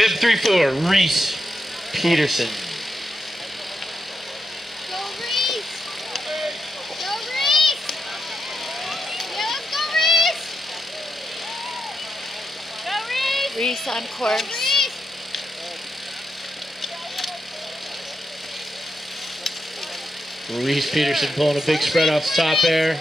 bib 3-4, Reese Petersen. Go Reese! Go Reese! Yeah, let's go Reese! Go Reese! Reese on Go course. Reese! Reese Petersen pulling a big spread off the top there.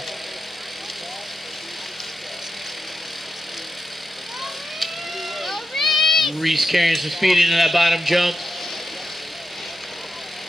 Reese! Carrying some speed into that bottom jump.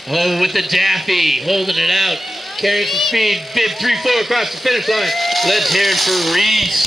Oh, with the Daffy, holding it out. Carrying some speed, bib 3-4 across the finish line. Let's hear it for Reese.